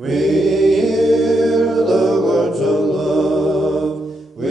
We hear the words of love. We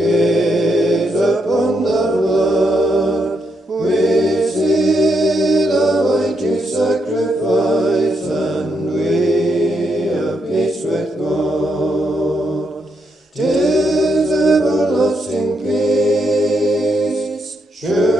gaze upon the blood. We see the mighty sacrifice, and we are peace with God. Tis everlasting peace. Sure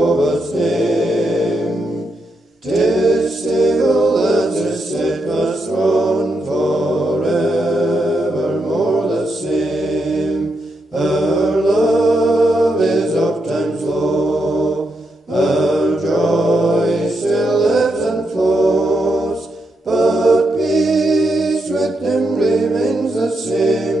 The joy still lives and flows, but peace with him remains the same.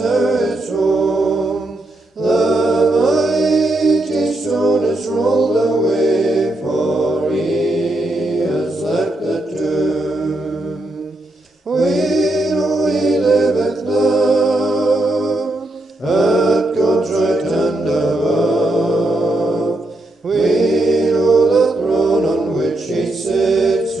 lips